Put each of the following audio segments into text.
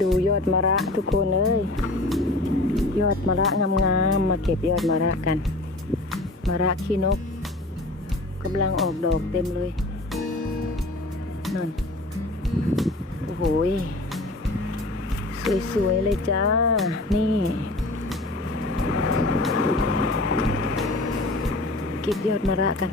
ดูยอดมะระทุกคนเอ้ยยอดมะระงามๆมาเก็บยอดมะระกันมะระขี้นกกำลังออกดอกเต็มเลยนั่นโอ้โหสวยๆเลยจ้า นี่ เก็บยอดมะระกัน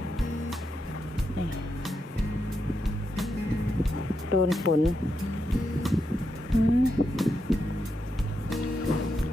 โดนฝน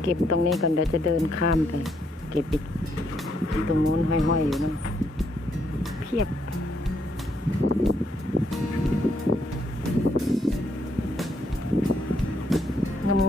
เก็บตรงนี้ก่อนเดี๋ยวจะเดินข้ามไป เก็บอีกตรงนู้นห้อยๆอยู่นั่นเพียบ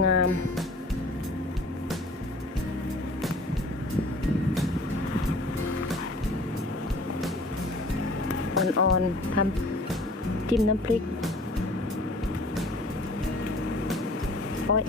งามๆอ่อนๆทำจิ้มน้ำพริก โอ้ย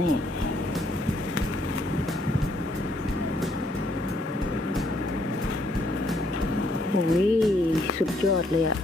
นี่โอ้ยสุดยอดเลยอะ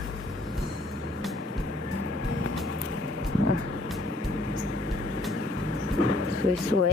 สวย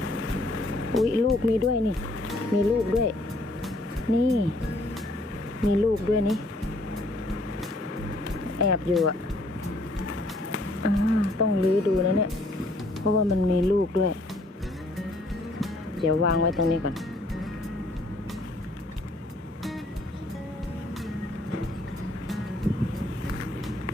ๆ อุ๊ย ลูกมีด้วยนี่ มีลูกด้วย นี่ มีลูกด้วยนี่ แอบอยู่อะ อ่าต้องลื้อดูนะเนี่ย เพราะว่ามันมีลูกด้วย เดี๋ยววางไว้ตรงนี้ก่อน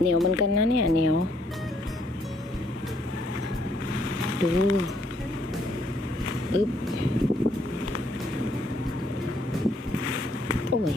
เหนียวเหมือนกันนะเนี่ยเหนียว ดูอึ๊บ โอ้ย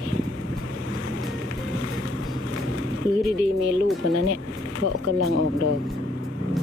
อดีๆ มีลูกมันนะเนี่ย เพราะกำลังออกดอก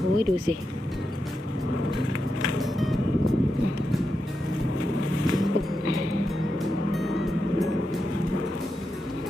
โอ้ยดูสิ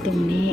ตรงนี้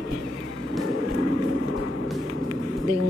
ดึง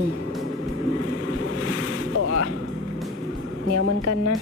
โอ้เหนียวเหมือนกันนะ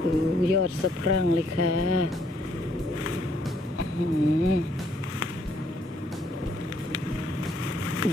โอ้ยอดสะพรั่งเลยค่ะ อื้อ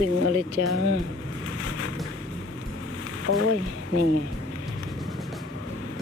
ดึงอะไรจ้า โอ้ย นี่ไง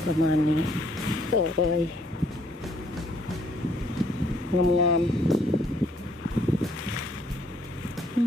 ประมาณนี้ โอ้ย งามงามอื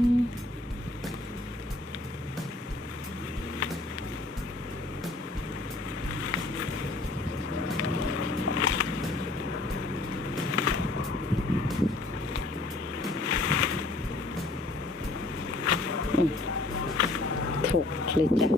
ถูกเลยจ้ะ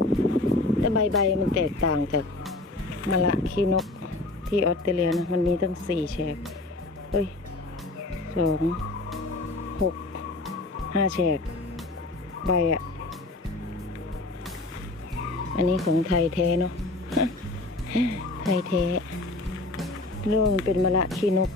แต่ใบใบมันแตกต่างจากมะละขี้นกที่ออสเตรเลียนะ มันมีตั้งสี่แฉกเฮ้ยสองหกห้าแฉกใบอะอันนี้ของไทยแท้เนาะไทยแท้เรื่องมันเป็นมะละขี้นก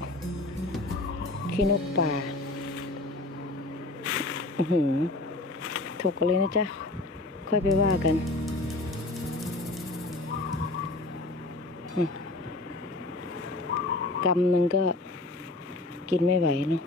ขี้นกป่า อือหือถูกกันเลยนะจ๊ะ ค่อยไปว่ากันกำหนึ่งก็กินไม่ไหวเนาะ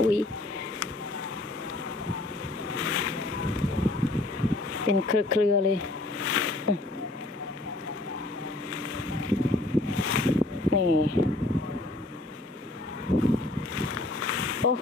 อุ้ย เป็นเครือๆเลยอืม นี่ โอ้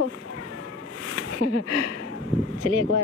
จะเรียกว่า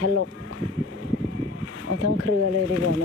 ถลก เอาทั้งเครือเลยดีกว่าไหม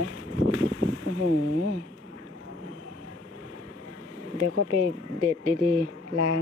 เดี๋ยวก็ไปเด็ดดีๆ ล้าง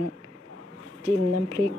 จิ้มน้ำพริก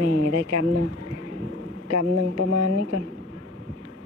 นี่ได้กำหนึ่งกำหนึ่งประมาณนี้ก่อน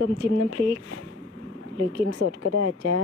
ต้มจิ้มน้ำพริก หรือกินสดก็ได้จ้า